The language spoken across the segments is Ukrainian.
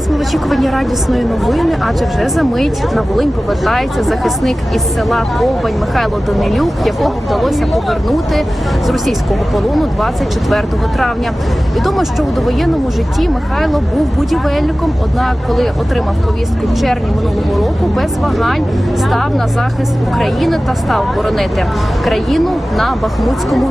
зараз ми в очікуванні радісної новини, адже вже за мить на Волинь повертається захисник із села Ковбань Михайло Данилюк, якого вдалося повернути з російського полону 24 травня. Відомо, що у довоєнному житті Михайло був будівельником. Однак, коли отримав повістку в червні минулого року, без вагань став на захист України та став боронити країну на Бахмутському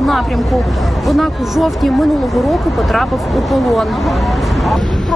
напрямку. Однак у жовтні минулого року потрапив у полон.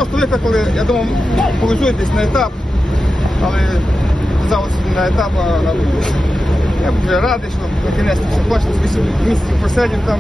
Просто викликали, я думав, повезуть десь на етап, але казалося на етап, а на вулицю. Я вже радий, що на кінець все бачив, 8 місяців просидів там.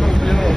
Ну, ну,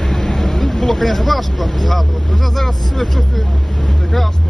ну, було, звісно, важко згадувати. Вже зараз себе чувствую прекрасно.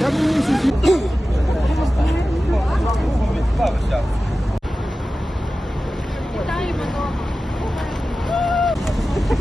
Я був місяць.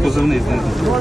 Позивний знизу.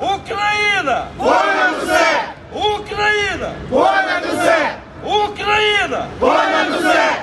Україна! Понад усе! Україна! Понад усе! Україна! Понад усе!